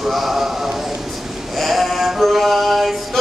cross and bright